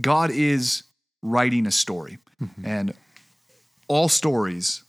God is writing a story, mm-hmm. and all stories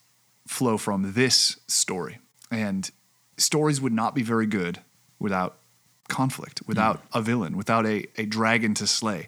flow from this story. And stories would not be very good without conflict, without mm. a villain, without a, a dragon to slay.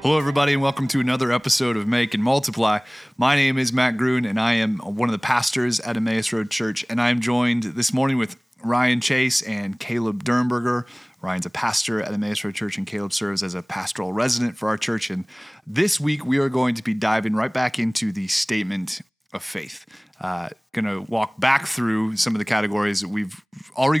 Hello, everybody, and welcome to another episode of Make and Multiply. My name is Matt Gruen, and I am one of the pastors at Emmaus Road Church. And I'm joined this morning with Ryan Chase and Caleb Dernberger. Ryan's a pastor at Emmaus Road Church, and Caleb serves as a pastoral resident for our church. And this week, we are going to be diving right back into the statement of faith. Uh, going to walk back through some of the categories. We've already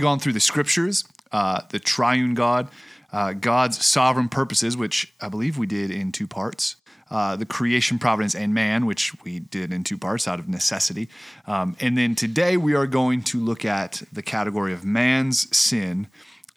gone through the scriptures, uh, the triune God, uh, God's sovereign purposes, which I believe we did in two parts. Uh, the creation, providence, and man, which we did in two parts out of necessity. Um, and then today we are going to look at the category of man's sin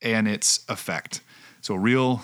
and its effect. So, a real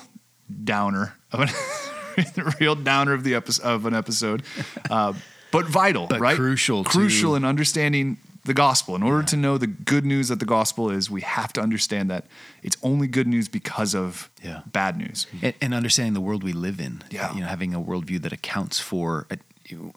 downer of an real downer of the episode of an episode, uh, but vital, But right? crucial to- crucial in understanding the gospel. In order to know the good news that the gospel is, we have to understand that it's only good news because of Yeah. bad news. and, and understanding the world we live in. Yeah. you know, having a worldview that accounts for uh, you-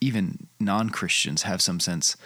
even non Christians have some sense.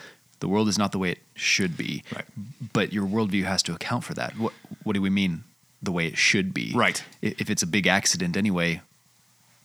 The world is not the way it should be, Right. but your worldview has to account for that. What What do we mean? The way it should be, Right. If it's a big accident anyway,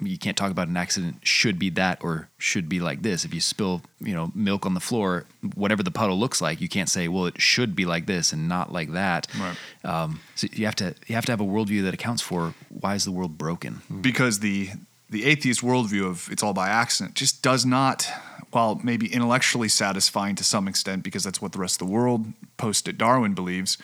you can't talk about an accident should be that or should be like this. If you spill, you know, milk on the floor, whatever the puddle looks like, you can't say, well, it should be like this and not like that. Right. Um, so you have to you have to have a worldview that accounts for why is the world broken. because the the atheist worldview of it's all by accident just does not while maybe intellectually satisfying to some extent because that's what the rest of the world post at darwin believes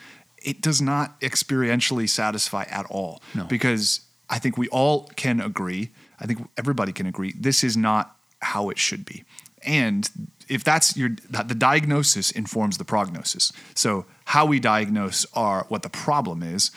it does not experientially satisfy at all No. because i think we all can agree i think everybody can agree this is not how it should be and if that's your the diagnosis informs the prognosis so how we diagnose our what the problem is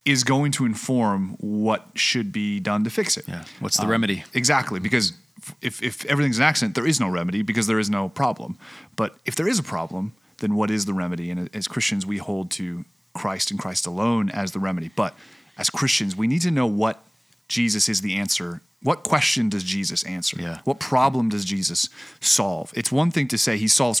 is going to inform what should be done to fix it Yeah. What's the um, remedy? Exactly, because if, if everything's an accident, there is no remedy because there is no problem. But if there is a problem, then what is the remedy? And as Christians, we hold to Christ and Christ alone as the remedy. But as Christians, we need to know what Jesus is the answer. What question does Jesus answer? Yeah. What problem does Jesus solve? It's one thing to say he solves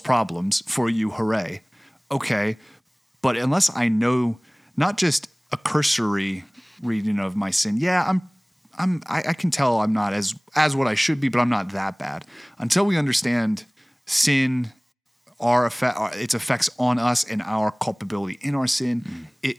problems for you, hooray. Okay, but unless I know not just a cursory reading of my sin, yeah, I'm I'm I, I can tell I'm not as as what I should be, but I'm not that bad. Until we understand sin, our effect, our- its effects on us, and our culpability in our sin, mm. it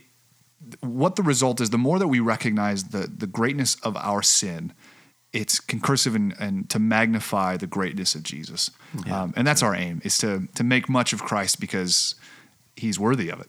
what the result is. The more that we recognize the the greatness of our sin, it's concursive and, and to magnify the greatness of Jesus, um, and that's our aim is to to make much of Christ because He's worthy of it.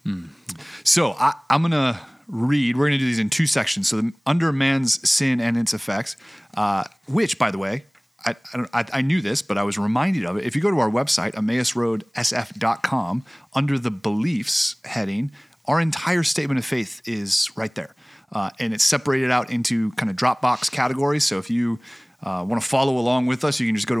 So I, I'm gonna read. We're gonna do these in two sections. So the, under man's sin and its effects, uh, which, by the way, I, I, don't, I, I knew this, but I was reminded of it. If you go to our website, emmausroadsf.com, under the beliefs heading, our entire statement of faith is right there, uh, and it's separated out into kind of Dropbox categories. So if you uh, want to follow along with us, you can just go to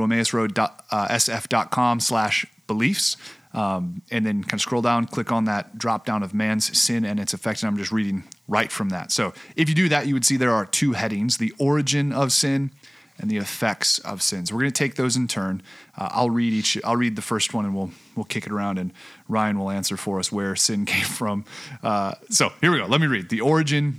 emmausroadsf.com slash beliefs. Um, and then kind of scroll down, click on that drop down of man's sin and its effects. And I'm just reading right from that. So if you do that, you would see there are two headings the origin of sin and the effects of sin. So we're going to take those in turn. Uh, I'll read each, I'll read the first one and we'll, we'll kick it around and Ryan will answer for us where sin came from. Uh, so here we go. Let me read the origin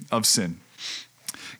of sin.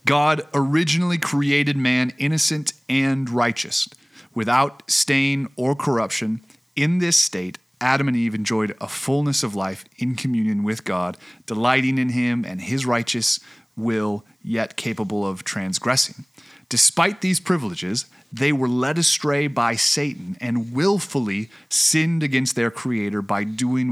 God originally created man innocent and righteous, without stain or corruption. In this state, Adam and Eve enjoyed a fullness of life in communion with God, delighting in Him and His righteous will, yet capable of transgressing. Despite these privileges, they were led astray by Satan and willfully sinned against their Creator by doing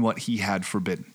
what he had forbidden.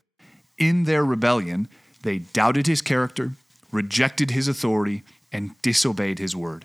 In their rebellion, they doubted his character, rejected his authority, and disobeyed his word.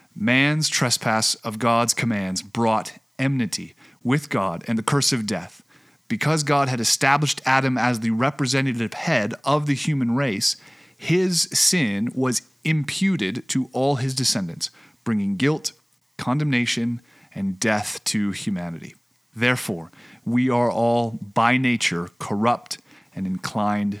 Man's trespass of God's commands brought enmity with God and the curse of death. Because God had established Adam as the representative head of the human race, his sin was imputed to all his descendants, bringing guilt, condemnation, and death to humanity. Therefore, we are all by nature corrupt and inclined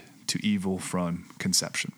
to evil from conception.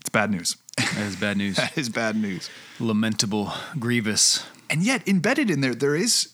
It's bad news. That is bad news. that is bad news. Lamentable, grievous. And yet, embedded in there, there is,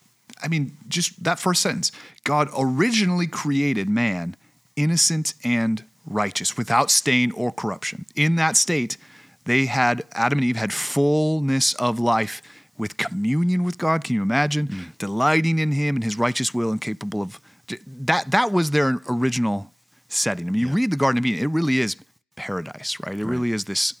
I mean, just that first sentence God originally created man innocent and righteous, without stain or corruption. In that state, they had, Adam and Eve had fullness of life with communion with God. Can you imagine? Mm. Delighting in Him and His righteous will and capable of that. That was their original setting. I mean, you read the Garden of Eden; it really is paradise, right? It really is this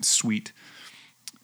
sweet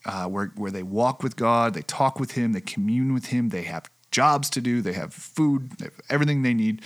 uh, where where they walk with God, they talk with Him, they commune with Him, they have jobs to do, they have food, they have everything they need,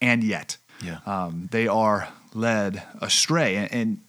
and yet, Yeah. um, they are led astray. And, and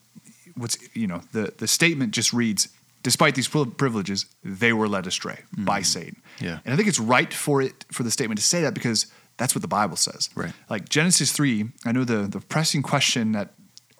what's you know the the statement just reads, despite these privileges, they were led astray mm-hmm. by Satan. Yeah. and I think it's right for it for the statement to say that because that's what the Bible says. Right. Like Genesis three, I know the the pressing question that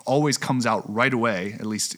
always comes out right away, at least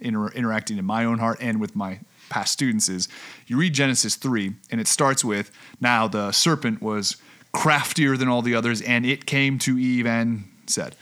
inter- interacting in my own heart and with my past students, is you read Genesis 3, and it starts with Now the serpent was craftier than all the others, and it came to Eve and said.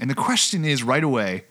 And the question is right away,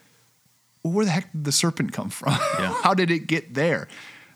well, where the heck did the serpent come from? Yeah. How did it get there?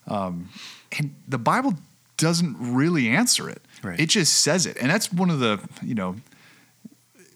Um, and the Bible doesn't really answer it. Right. It just says it. And that's one of the, you know,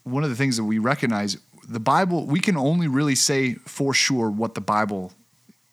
one of the things that we recognize the Bible, we can only really say for sure what the Bible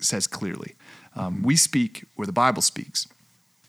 says clearly. Um, we speak where the Bible speaks.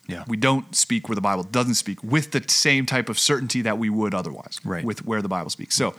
Yeah. We don't speak where the Bible doesn't speak with the same type of certainty that we would otherwise Right. with where the Bible speaks. So,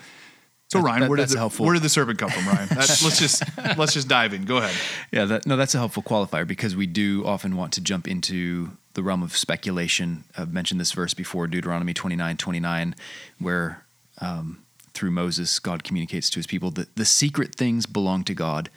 so Ryan, that- where, did the, helpful. where did the serpent come from, Ryan? Let's just let's just dive in. Go ahead. Yeah, that, no, that's a helpful qualifier because we do often want to jump into the realm of speculation. I've mentioned this verse before, Deuteronomy 29 29, where um, through Moses, God communicates to his people that the secret things belong to God,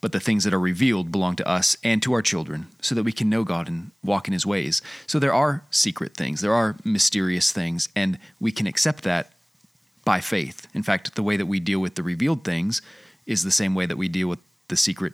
but the things that are revealed belong to us and to our children so that we can know God and walk in his ways. So there are secret things, there are mysterious things, and we can accept that by faith. In fact, the way that we deal with the revealed things is the same way that we deal with the secret,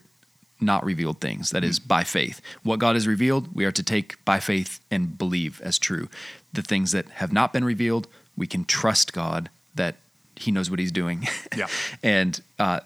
not revealed things. That is by faith. What God has revealed, we are to take by faith and believe as true. The things that have not been revealed, we can trust God that He knows what He's doing. Yeah. and uh,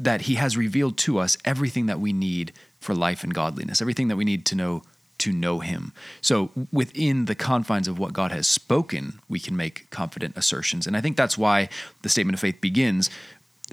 that He has revealed to us everything that we need for life and godliness, everything that we need to know to know Him. So, within the confines of what God has spoken, we can make confident assertions. And I think that's why the statement of faith begins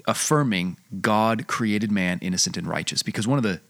affirming God created man innocent and righteous, because one of the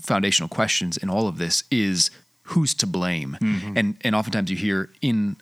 foundational questions in all of this is who's to blame? Mm-hmm. And, and oftentimes you hear in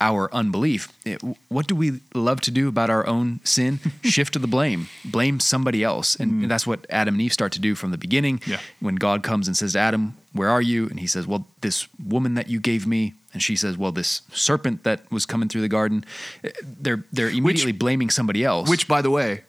our unbelief. It- what do we love to do about our own sin? Shift to the blame, blame somebody else. And, and that's what Adam and Eve start to do from the beginning. Yeah. When God comes and says to Adam, Where are you? And he says, Well, this woman that you gave me. And she says, Well, this serpent that was coming through the garden. Eh, They're, they're immediately blaming somebody else. Which, by the way,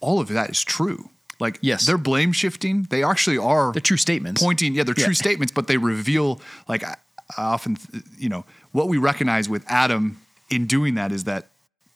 all of that is true. Like, Yes. they're blame shifting. They actually are they're true statements. pointing. Yeah, they're Yeah. true statements, but they reveal like I, I often, you know, what we recognize with Adam in doing that is that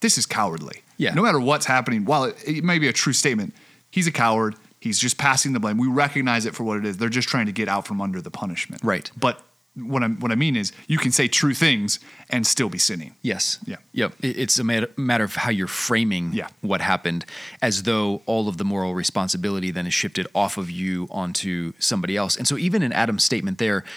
this is cowardly. Yeah. No matter what's happening, while it, it may be a true statement, he's a coward. He's just passing the blame. We recognize it for what it is. They're just trying to get out from under the punishment. Right. But what I what I mean is, you can say true things and still be sinning. Yes. Yeah. Yep. It's a matter, matter of how you're framing Yeah. what happened, as though all of the moral responsibility then is shifted off of you onto somebody else. And so, even in Adam's statement there,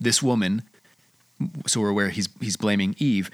this woman, so we're aware he's he's blaming Eve,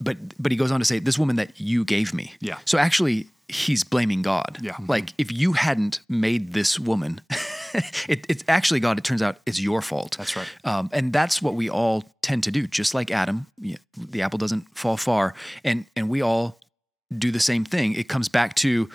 but but he goes on to say, "This woman that you gave me." Yeah. So actually, he's blaming God. Yeah. Like if you hadn't made this woman, it, it's actually God. It turns out it's your fault. That's right. Um, and that's what we all tend to do, just like Adam. The apple doesn't fall far, and and we all do the same thing. It comes back to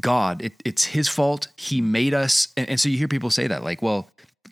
God. It, it's His fault. He made us, and, and so you hear people say that, like, "Well,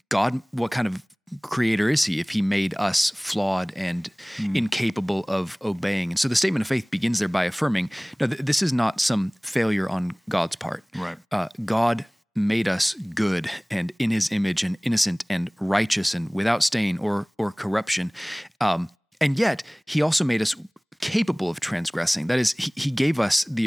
God, what kind of creator is he if he made us flawed and incapable of obeying? And so the statement of faith begins there by affirming no, th- this is not some failure on God's part. Right. Uh, God made us good and in his image and innocent and righteous and without stain or, or corruption. Um, and yet, he also made us capable of transgressing. That is, he, he gave us the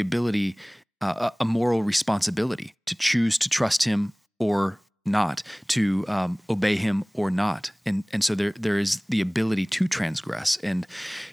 ability, uh, a a moral responsibility to choose to trust him or not, to um, obey him or not. And, and so there, there is the ability to transgress. And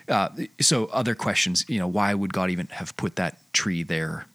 uh, so, other questions, you know, why would God even have put that tree there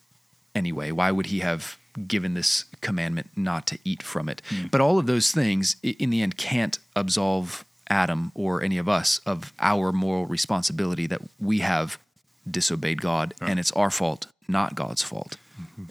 anyway? Why would he have given this commandment not to eat from it? But all of those things, in the end, can't absolve Adam or any of us of our moral responsibility that we have disobeyed God, and it's our fault, not God's fault.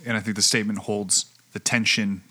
and I think the statement holds the tension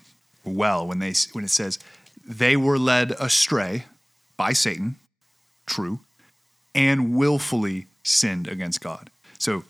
well when they when it says they were led astray by Satan, true, and willfully sinned against God. So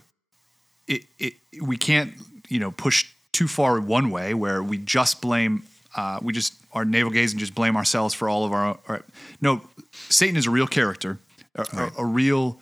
it, it we can't you know push too far one way where we just blame uh, we just our navel gaze and just blame ourselves for all of our, our no Satan is a real character a, a, a real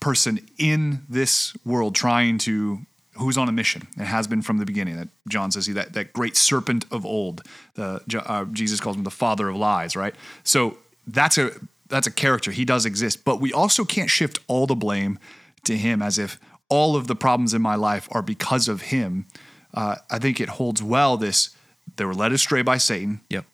person in this world trying to who's on a mission. And has been from the beginning that john says he that, that great serpent of old the uh, jesus calls him the father of lies right? So that's a that's a character. He does exist. But we also can't shift all the blame to him as if all of the problems in my life are because of him. Uh, i think it holds well this they were led astray by satan Yep.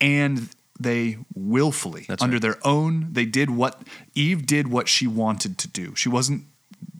and they willfully That's under right. their own they did what eve did what she wanted to do. She wasn't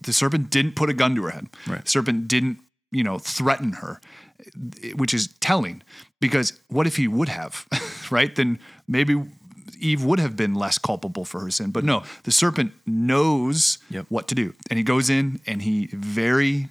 the serpent didn't put a gun to her head Right. the serpent didn't you know threaten her which is telling because what if he would have right then maybe eve would have been less culpable for her sin but no the serpent knows Yep. what to do and he goes in and he very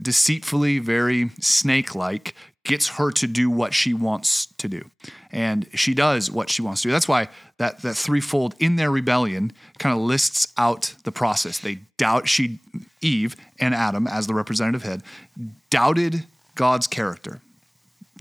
deceitfully, very snake like, gets her to do what she wants to do. And she does what she wants to do. That's why that, that threefold in their rebellion kind of lists out the process. They doubt she, Eve and Adam, as the representative head, doubted God's character.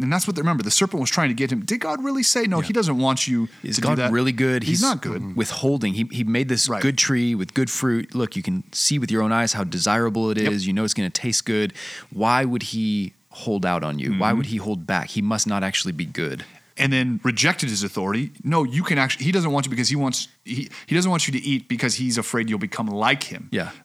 And that's what they remember. The serpent was trying to get him. Did God really say no? He doesn't want you Is to God do that. really good? He's, not good. Withholding. He, he made this Right. good tree with good fruit. Look, you can see with your own eyes how desirable it is. Yep. You know it's going to taste good. Why would he hold out on you? Why Mm-hmm. would he hold back? He must not actually be good. and then rejected his authority. No, you can actually. He doesn't want you because he wants. He, he doesn't want you to eat because he's afraid you'll become like him. Yeah.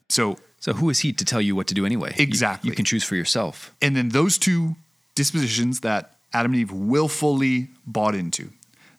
So So who is he to tell you what to do anyway? You- Exactly. You, can choose for yourself. and then those two dispositions that Adam and Eve willfully bought into,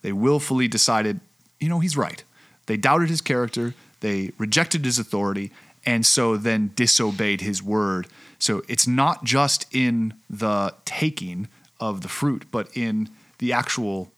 they willfully decided, you know, he's right. They doubted his character. They rejected his authority, and so then disobeyed his word. So it's not just in the taking of the fruit, but in the actual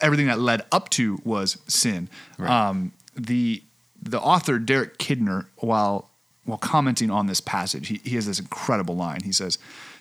everything that led up to was sin. Um, the the author Derek Kidner, while while commenting on this passage, he, he has this incredible line. He says,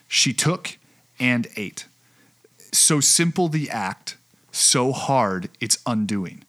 "She took and ate. So simple the act, so hard its undoing."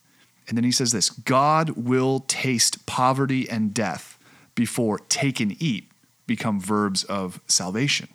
And then he says this: God will taste poverty and death before take and eat become verbs of salvation,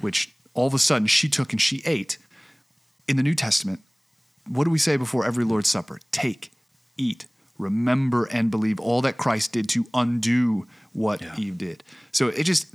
which all of a sudden she took and she ate. In the New Testament, what do we say before every Lord's Supper? Take, eat, remember, and believe all that Christ did to undo what Yeah. Eve did. So it just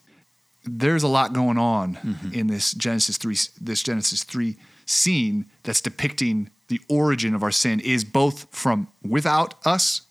there's a lot going on Mm-hmm. in this Genesis three this Genesis three scene that's depicting the origin of our sin is both from without us,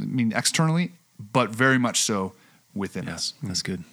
I mean externally, but very much so within us. That's good.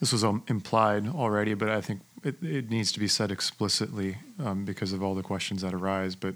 This was um, implied already, but I think it, it needs to be said explicitly um, because of all the questions that arise. But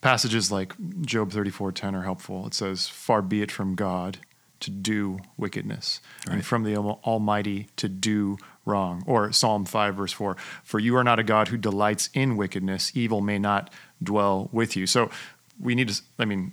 passages like Job 34:10 are helpful. It says, "Far be it from God to do wickedness, and from the Almighty to do wrong." Or Psalm 5 verse 4, "For you are not a God who delights in wickedness; evil may not dwell with you." So we need to. I mean,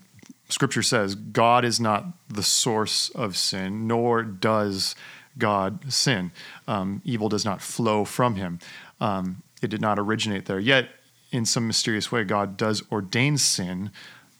Scripture says God is not the source of sin, nor does God sin. Um, evil does not flow from him. Um, it did not originate there. Yet, in some mysterious way, God does ordain sin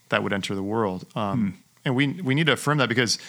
that would enter the world. Um, And we, we need to affirm that because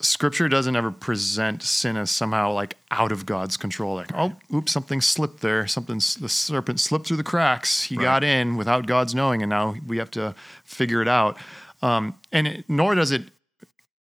scripture doesn't ever present sin as somehow like out of God's control. Like, oh, oops, something slipped there. Something, the serpent slipped through the cracks. He got in without God's knowing, and now we have to figure it out. Um, and it, nor does it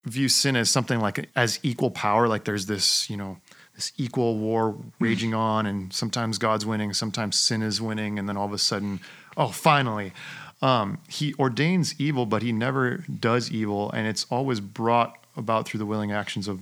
view sin as something like as equal power. Like there's this, you know, this equal war raging on, and sometimes God's winning, sometimes sin is winning, and then all of a sudden, oh, finally. Um, he ordains evil, but he never does evil, and it's always brought about through the willing actions of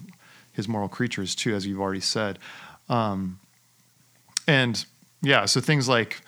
his moral creatures too, as you've already said. Um, and yeah, so things like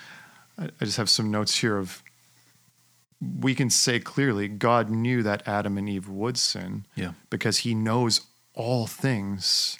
I I just have some notes here of we can say clearly God knew that Adam and Eve would sin, Yeah. because He knows all things,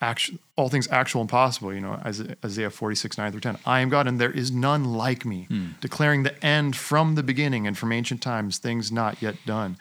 actual, all things actual and possible. You know, Isa- Isaiah forty six nine through ten. I am God, and there is none like me, declaring the end from the beginning and from ancient times, things not yet done.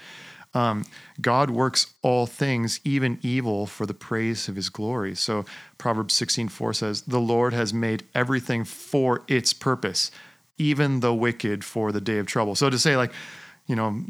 Um, God works all things, even evil, for the praise of his glory. So Proverbs 16, 4 says, The Lord has made everything for its purpose, even the wicked for the day of trouble. So to say, like, you know,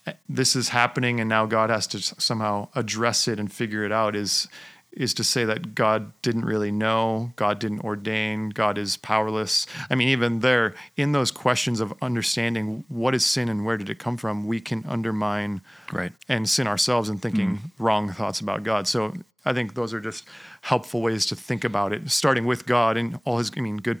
this is happening and now God has to somehow address it and figure it out is is to say that God didn't really know, God didn't ordain, God is powerless. I mean, even there, in those questions of understanding what is sin and where did it come from, we can undermine Right. and sin ourselves in thinking mm-hmm. wrong thoughts about God. So I think those are just helpful ways to think about it, starting with God and all his, I mean, good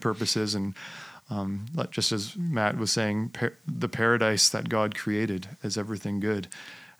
purposes. And um, like- just as Matt was saying, par- the paradise that God created is everything good.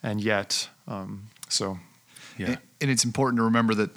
And yet, um, so Yeah. And, and it's important to remember that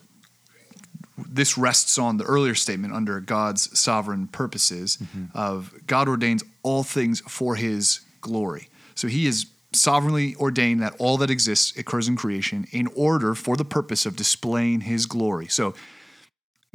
this rests on the earlier statement under God's sovereign purposes of God ordains all things for his glory. So he is sovereignly ordained that all that exists occurs in creation in order for the purpose of displaying his glory. So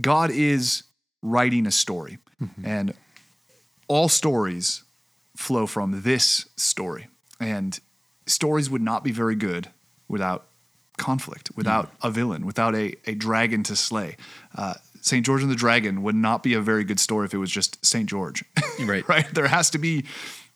God is writing a story and all stories flow from this story. And stories would not be very good without conflict, without a villain, without a, a dragon to slay. Uh, St. George and the Dragon would not be a very good story if it was just St. George. Right. right? There has to be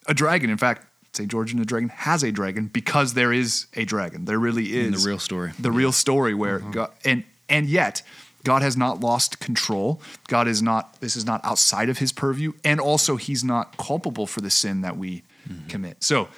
a dragon. In fact, St. George and the Dragon has a dragon because there is a dragon. There really is In the real story. The real story where God and and yet God has not lost control. God is not this is not outside of his purview and also he's not culpable for the sin that we mm-hmm. commit. So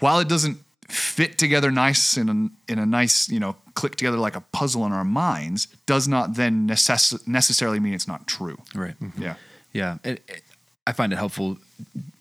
while it doesn't fit together nice in a, in a nice, you know, click together like a puzzle in our minds, does not then necess- necessarily mean it's not true. Right. Mm-hmm. Yeah. Yeah, it, it- eh, I find it helpful,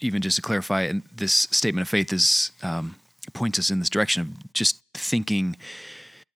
even just to clarify. And this statement of faith is um, points us in this direction of just thinking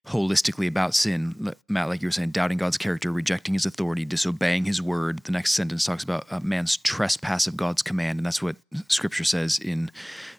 holistically about sin. Matt, like you were saying, doubting God's character, rejecting His authority, disobeying His word. The next sentence talks about uh, man's trespass of God's command, and that's what Scripture says in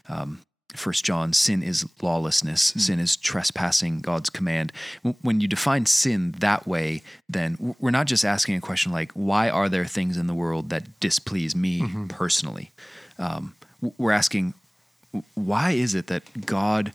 um, First John. Sin is lawlessness. Sin is trespassing God's command. When you define sin that way, then we're not just asking a question like, "Why are there things in the world that displease me personally?" Um, we're asking, "Why is it that God?"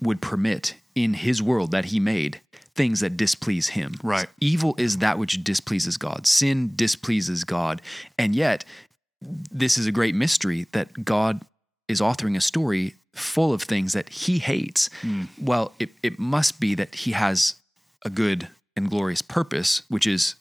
would permit in his world that he made things that displease him. Right. Evil is that which displeases God. Sin displeases God. And yet, this is a great mystery that God is authoring a story full of things that he hates. Hmm. Well, it, it must be that he has a good and glorious purpose, which is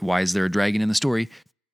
why is there a dragon in the story?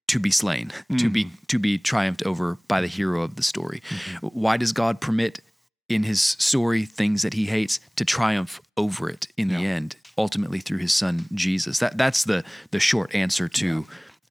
To be slain, to be hmm. to be triumphed over by the hero of the story. Mm-hmm. Why does God permit in his story things that he hates to triumph over it in the end, ultimately through his son Jesus? That that's the the short answer to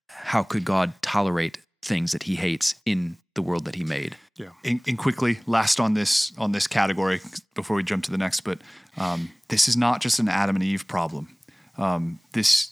how could God tolerate things that he hates in the world that he made? yeah. and, and quickly last on this on this category before we jump to the next but um, this is not just an adam and eve problem um, this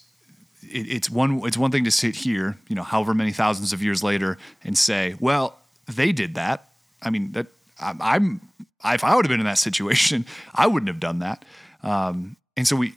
it, it's one it's one thing to sit here you know however many thousands of years later and say well they did that i mean that i'm, I'm if i would have been in that situation i wouldn't have done that um, and so we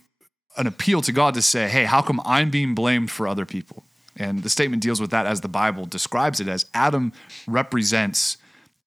an appeal to god to say hey how come i'm being blamed for other people and the statement deals with that as the bible describes it as adam represents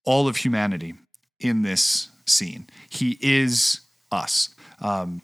all of humanity in this scene. He is us. Um,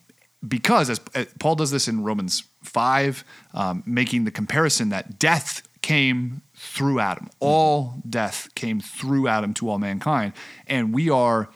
because, as Paul does this in Romans 5, um, making the comparison that death came through Adam. All death came through Adam to all mankind. And we are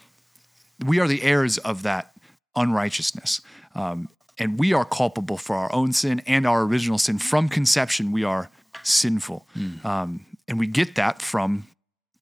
we are the heirs of that unrighteousness. Um, and we are culpable for our own sin and our original sin. From conception, we are sinful. Um, and we get that from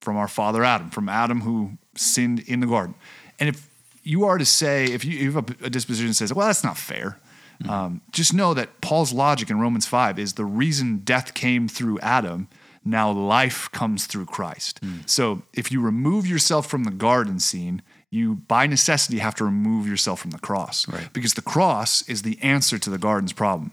from our father Adam, from Adam who sinned in the garden. And if you are to say, if you, you have a, a disposition that says, well, that's not fair, um, just know that Paul's logic in Romans 5 is the reason death came through Adam, now life comes through Christ. So if you remove yourself from the garden scene, you by necessity have to remove yourself from the cross Right. because the cross is the answer to the garden's problem.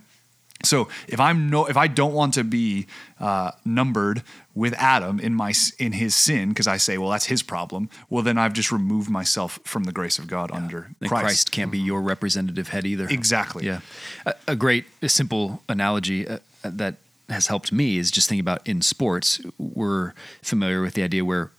So if I'm no, if I don't want to be uh, numbered with Adam in my in his sin, because I say, well, that's his problem. Well, then I've just removed myself from the grace of God under And Christ. Christ. can't be your representative head either. Exactly. Yeah. A, a great, a simple analogy uh, that has helped me is just thinking about in sports. We're familiar with the idea where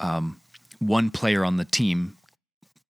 um, one player on the team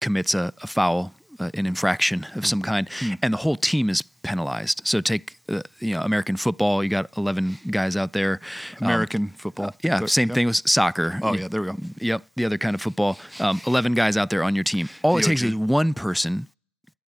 commits a, a foul, uh, an infraction of some kind, Hmm. and the whole team is penalized. So take, uh, you know, American football. You got eleven guys out there. Um, American football. yeah, But- same thing with soccer. Oh yeah, there we go. Yep, the other kind of football. Um, Eleven guys out there on your team. All it takes DOG. is one person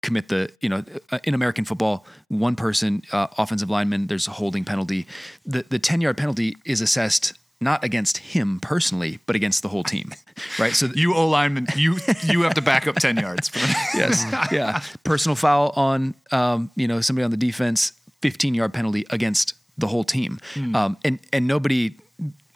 commit the you know uh, in American football, one person uh, offensive lineman. There's a holding penalty. The the ten yard penalty is assessed not against him personally, but against the whole team, right? So You O lineman, you you have to back up ten yards. yes, yeah, personal foul on um, you know somebody on the defense, 15 yard penalty against the whole team, um, and and nobody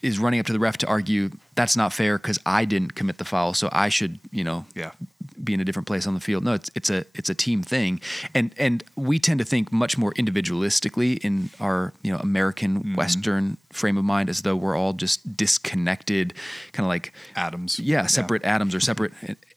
is running up to the ref to argue that's not fair because I didn't commit the foul, so I should you know Yeah. Be in a different place on the field. No, it's it's a it's a team thing, and and we tend to think much more individualistically in our you know American Western frame of mind, as though we're all just disconnected, kind of like Atoms. yeah, separate atoms or separate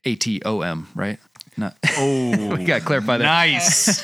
A T O M, right? Not, Oh, we got to clarify that. nice.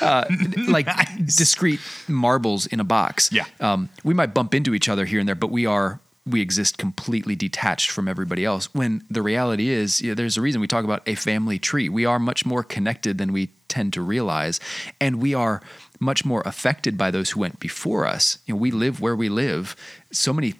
Like discrete marbles in a box. Yeah. Um, we might bump into each other here and there, but we are we exist completely detached from everybody else. When the reality is, yeah, there's a reason we talk about a family tree. We are much more connected than we tend to realize, and we are much more affected by those who went before us. You know, we live where we live. So many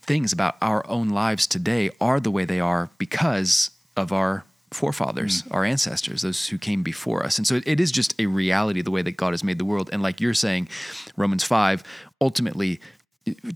things about our own lives today are the way they are because of our forefathers, mm. our ancestors, those who came before us. And so it, it is just a reality the way that God has made the world. And like you're saying, Romans 5, ultimately,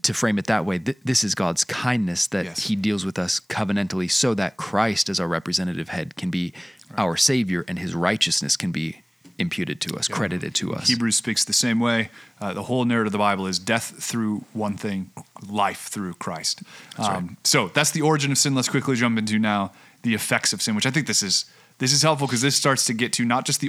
to frame it that way, th- this is God's kindness that Yes. He deals with us covenantally so that Christ, as our representative head, can be our Savior and His righteousness can be imputed to us, credited to us. Hebrews speaks the same way. Uh, the whole narrative of the Bible is death through one thing, life through Christ. Um, So that's the origin of sin. Let's quickly jump into now the effects of sin, which I think this is this is helpful because this starts to get to not just the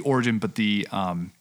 origin, but the um,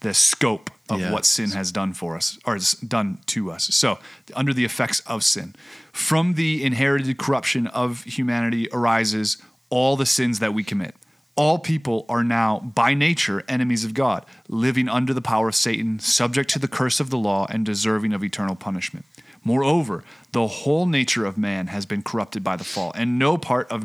the scope of Yeah. what sin has done for us or has done to us. So under the effects of sin, from the inherited corruption of humanity arises all the sins that we commit all people are now by nature enemies of God, living under the power of Satan, subject to the curse of the law, and deserving of eternal punishment. Moreover, the whole nature of man has been corrupted by the fall, and no part of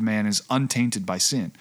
man is untainted by sin.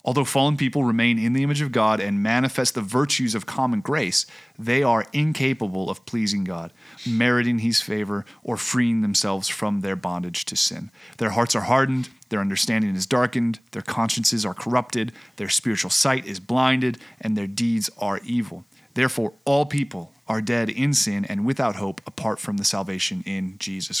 Although fallen people remain in the image of God and manifest the virtues of common grace, they are incapable of pleasing God, meriting his favor, or freeing themselves from their bondage to sin. Their hearts are hardened, their understanding is darkened, their consciences are corrupted, their spiritual sight is blinded, and their deeds are evil. Therefore, all people are dead in sin and without hope apart from the salvation in Jesus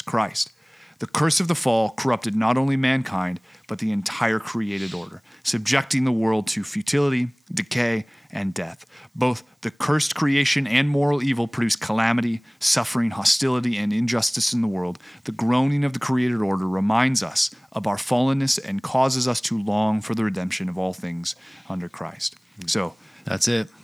Christ. The curse of the fall corrupted not only mankind, but the entire created order, subjecting the world to futility, decay, and death. Both the cursed creation and moral evil produce calamity, suffering, hostility, and injustice in the world. The groaning of the created order reminds us of our fallenness and causes us to long for the redemption of all things under Christ. So That's it.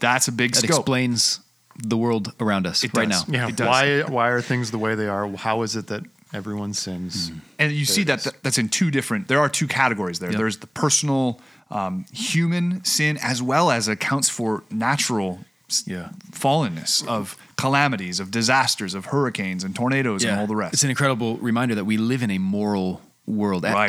that's a big That scope. explains the world around us It right does. now. Yeah. It does. Why why are things the way they are? How is it that everyone sins? and you see that, that that's in two different there are two categories there Yep. there's the personal um, human sin as well as accounts for natural Yeah. fallenness of calamities of disasters of hurricanes and tornadoes and all the rest It's an incredible reminder that we live in a moral world. At, Right.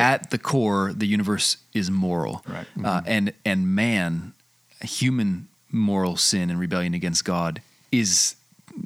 at the core, the universe is moral, Right. Uh, and and man, human moral sin and rebellion against God is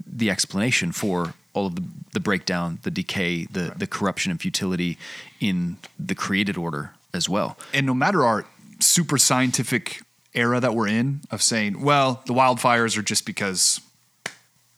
the explanation for all of the, the breakdown, the decay, the the corruption and futility in the created order as well. and no matter our super scientific era that we're in of saying, well, the wildfires are just because,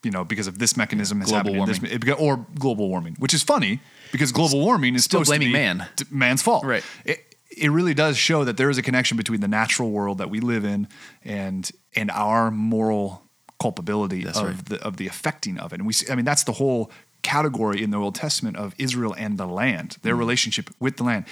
you know, because of this mechanism is Global happening, this, it or global warming, which is funny because global warming is Still blaming be man. man's fault. Right. It, it really does show that there is a connection between the natural world that we live in and and our moral culpability That's of right. the of the affecting of it. And we see, I mean that's the whole category in the Old Testament of Israel and the land, their mm. relationship with the land.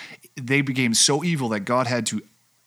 They became so evil that God had to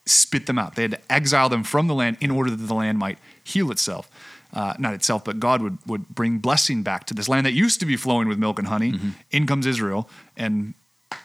spit them out. They had to exile them from the land in order that the land might heal itself. Uh, not itself, but God would, would bring blessing back to this land that used to be flowing with milk and honey. Mm-hmm. In comes Israel and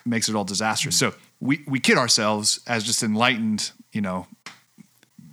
makes it all disastrous. Mm. So we, we kid ourselves as just enlightened, you know,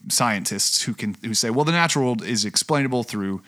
scientists who can who say, well, the natural world is explainable through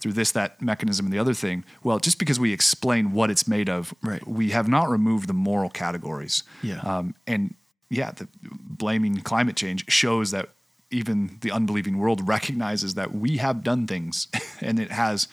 through this, that mechanism, and the other thing. Well, just because we explain what it's made of, Right. we have not removed the moral categories. Yeah. Um, and yeah, the, blaming climate change shows that even the unbelieving world recognizes that we have done things and it has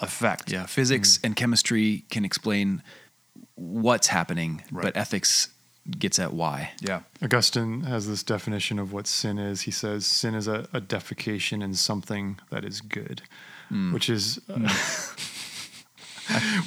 effect. Yeah, physics Mm. and chemistry can explain what's happening, Right. but ethics gets at why. Yeah. Augustine has this definition of what sin is. He says sin is a, a defecation in something that is good, hmm. which is uh, hmm.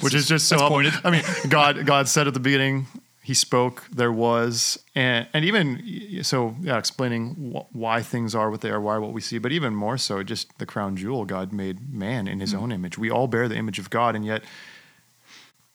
which is just so That's pointed. I mean, God God said at the beginning, He spoke, there was, and and even so, yeah, explaining wh- why things are what they are, why what we see, but even more so, just the crown jewel. God made man in His hmm. own image. We all bear the image of God, and yet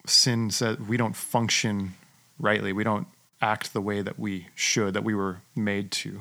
sin says we don't function rightly. We don't act the way that we should, that we were made to.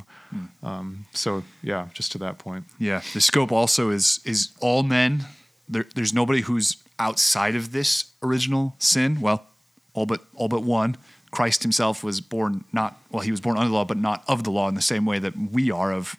Um, so yeah, just to that point. Yeah, the scope also is is all men. There, there's nobody who's outside of this original sin. Well, all but all but one. Christ Himself was born not well. He was born under the law, but not of the law in the same way that we are of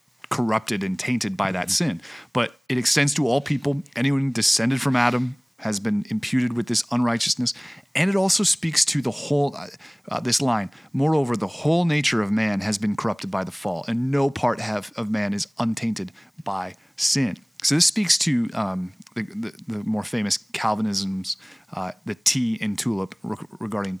corrupted and tainted by that sin. But it extends to all people. Anyone descended from Adam has been imputed with this unrighteousness, and it also speaks to the whole. Uh, uh, this line. Moreover, the whole nature of man has been corrupted by the fall, and no part have of man is untainted by sin. So this speaks to um, the, the, the more famous Calvinisms, uh, the T in tulip re- regarding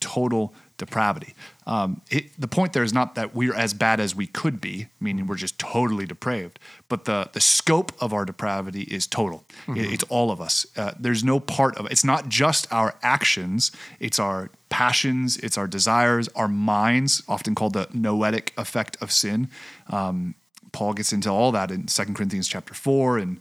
total depravity. Um, it, the point there is not that we're as bad as we could be, meaning we're just totally depraved, but the the scope of our depravity is total. It- it's all of us. Uh, there's no part of it. It's not just our actions. It's our passions. It's our desires. Our minds, often called the noetic effect of sin. Um, Paul gets into all that in 2 Corinthians chapter 4 and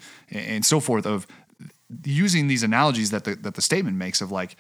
and so forth of using these analogies that the that the statement makes of like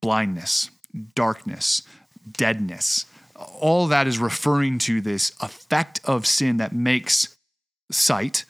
blindness, darkness, deadness. All that is referring to this effect of sin that makes sight,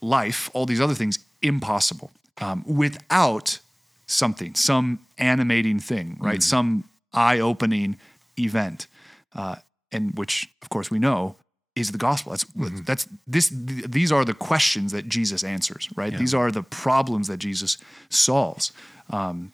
life, all these other things impossible um, without something, some animating thing, right? Some eye-opening event, uh, and which, of course, we know is the gospel. That's that's this. th- these are the questions that Jesus answers, right? These are the problems that Jesus solves. Um,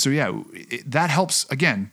so yeah, it, that helps. Again,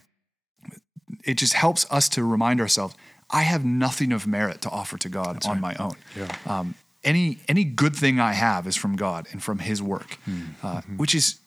it just helps us to remind ourselves: I have nothing of merit to offer to God on my own. Yeah. Um, any any good thing I have is from God and from His work, uh, which is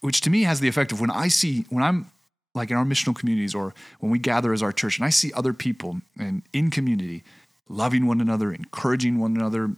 which to me has the effect of when I see when I'm like in our missional communities or when we gather as our church and I see other people and in community loving one another, encouraging one another.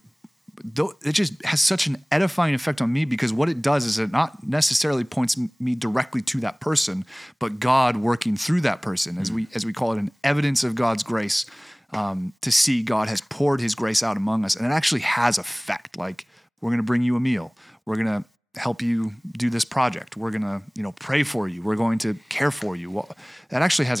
Though it just has such an edifying effect on me because what it does is it not necessarily points me directly to that person, but God working through that person, as we as we call it, an evidence of God's grace um, to see God has poured His grace out among us, and it actually has effect. Like we're going to bring you a meal, we're going to help you do this project, we're going to you know pray for you, we're going to care for you. Well, that actually has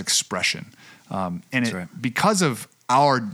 expression, um, and it, right. because of our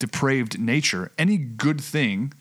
depraved nature, any good thing,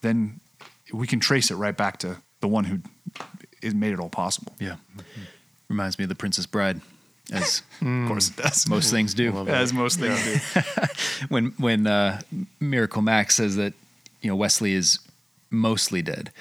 then we can trace it right back to the one who is made it all possible. Yeah. Reminds me of the Princess Bride, as Of course, it does. most things do. as most things do. when when uh, Miracle Max says that you know Westley is mostly dead,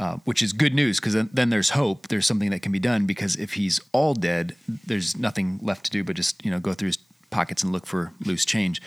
uh, which is good news because then, then there's hope. There's something that can be done because if he's all dead, there's nothing left to do but just you know go through his pockets and look for loose change.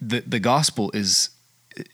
The the gospel is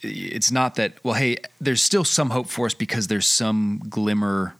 it's not that well hey there's still some hope for us because there's some glimmer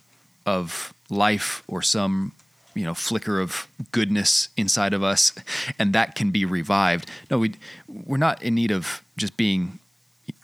of life or some you know flicker of goodness inside of us, and that can be revived. No, we we're not in need of just being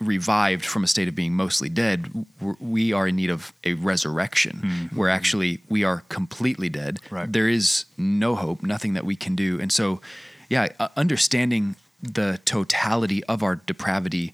revived from a state of being mostly dead. We're, we are in need of a resurrection, mm-hmm. where actually we are completely dead. Right. There is no hope, nothing that we can do, and so yeah, understanding the totality of our depravity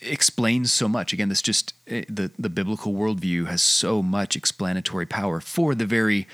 explains so much. Again, this just eh, the the biblical worldview has so much explanatory power for the very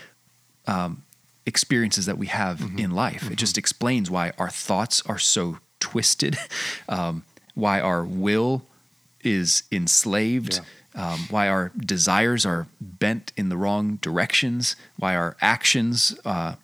um, experiences that we have in life. It just explains why our thoughts are so twisted, um, why our will is enslaved. Um, why our desires are bent in the wrong directions, why our actions uh,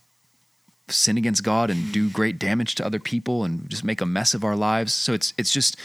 sin against God and do great damage to other people and just make a mess of our lives. So it's it's just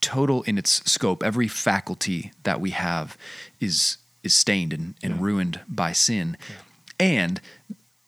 total in its scope. Every faculty that we have is is stained and, and ruined by sin. And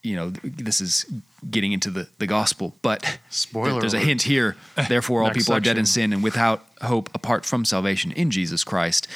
you know, this is getting into the, the gospel, but Spoiler there's a hint here. Therefore, all people are dead in sin and without hope apart from salvation in Jesus Christ.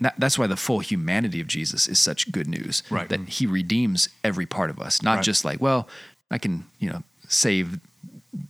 That- That's why the full humanity of Jesus is such good news. Right. That he redeems every part of us, not Right. just like, well, I can, you know, save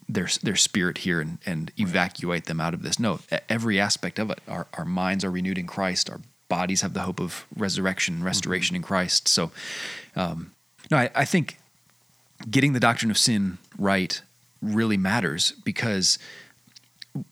their their spirit here and, and evacuate them out of this. No, every aspect of it. Our our minds are renewed in Christ. Our bodies have the hope of resurrection, restoration in Christ. So, um, no, I, I think getting the doctrine of sin right really matters because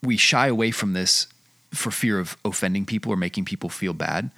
we shy away from this for fear of offending people or making people feel bad.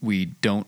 We don't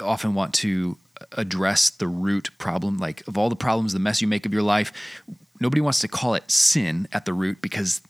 often want to address the root problem. Like, of all the problems, the mess you make of your life, nobody wants to call it sin at the root because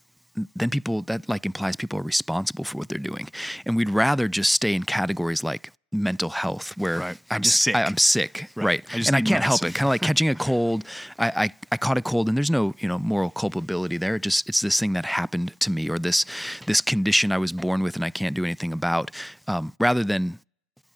then people that like implies people are responsible for what they're doing. And we'd rather just stay in categories like mental health where Right. I I'm just sick. I, am sick, Right. right? I and I can't help it. Kind of like catching a cold. I, I I caught a cold, and there's no you know moral culpability there. It just it's this thing that happened to me, or this this condition I was born with, and I can't do anything about. Um, rather than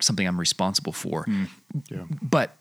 something I'm responsible for. Hmm. Yeah. But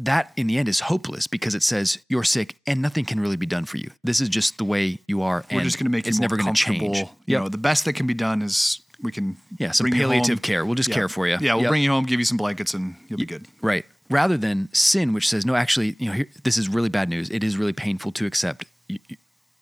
that in the end is hopeless because it says you're sick and nothing can really be done for you. This is just the way you are. We're just going to make you it's never going to comfortable. change. You Yep. know, the best that can be done is we can Yeah, some palliative care. We'll just care for you. Yeah, we'll Yep. bring you home, give you some blankets, and you'll be good. Right. Rather than sin, which says, no, actually, you know, here, this is really bad news. It is really painful to accept. You- you-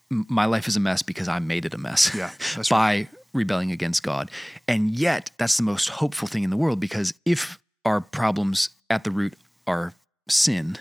my life is a mess because I made it a mess. Yeah, that's by rebelling against God. And yet, that's the most hopeful thing in the world because if our problems at the root are sin,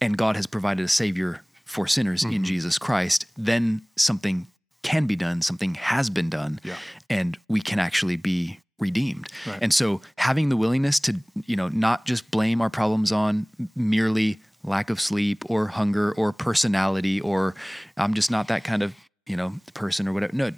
and God has provided a savior for sinners Mm-hmm. in Jesus Christ, then something can be done, something has been done, Yeah. and we can actually be redeemed. Right. And so having the willingness to, you know, not just blame our problems on merely lack of sleep or hunger or personality or I'm just not that kind of, you know, person or whatever. No,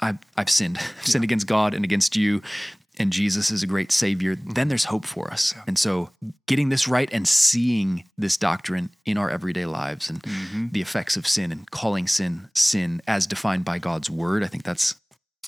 I've, I've sinned. I've sinned against God and against you. And Jesus is a great savior. Mm-hmm. Then there's hope for us. And so getting this right and seeing this doctrine in our everyday lives and mm-hmm. the effects of sin and calling sin sin as defined by God's word, I think that's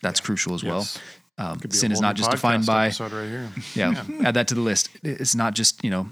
that's crucial as well. Um, Could be a sin is not just defined by right here. yeah, add that to the list. It's not just you know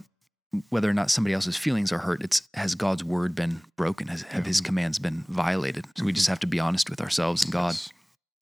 whether or not somebody else's feelings are hurt. It's has God's word been broken? Has have His commands been violated? So we just mm-hmm. have to be honest with ourselves and God. It's,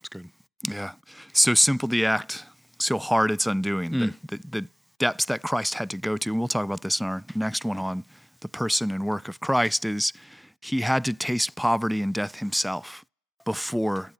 it's good. Yeah. So simple the act, so hard it's undoing. Mm. The, the, the depths that Christ had to go to, and we'll talk about this in our next one on the person and work of Christ, is he had to taste poverty and death himself before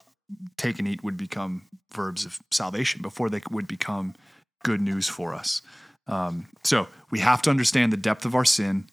take and eat would become verbs of salvation, before they would become good news for us. Um, so we have to understand the depth of our sin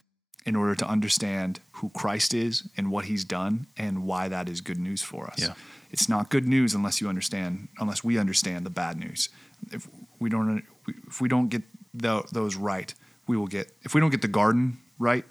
in order to understand who Christ is and what he's done and why that is good news for us. Yeah. It's not good news unless you understand, unless we understand the bad news. If we don't, if we don't get tho- those right, we will get. If we don't get the garden right,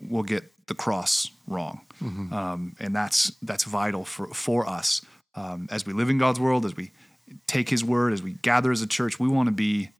we'll get the cross wrong, um, and that's that's vital for for us um, as we live in God's world, as we take His word, as we gather as a church. We want to be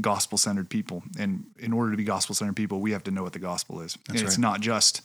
gospel centered people, and in order to be gospel centered people, we have to know what the gospel is. and it's not just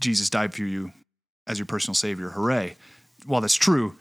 Jesus died for you as your personal savior. Hooray! While that's true,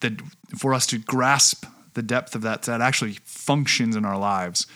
that for us to grasp the depth of that that actually functions in our lives,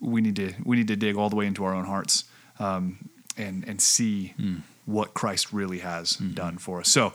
we need to we need to dig all the way into our own hearts um, and and see what Christ really has done for us. So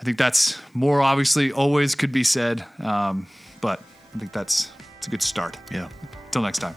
I think that's more obviously always could be said, um, but I think that's it's a good start. Yeah. Till next time.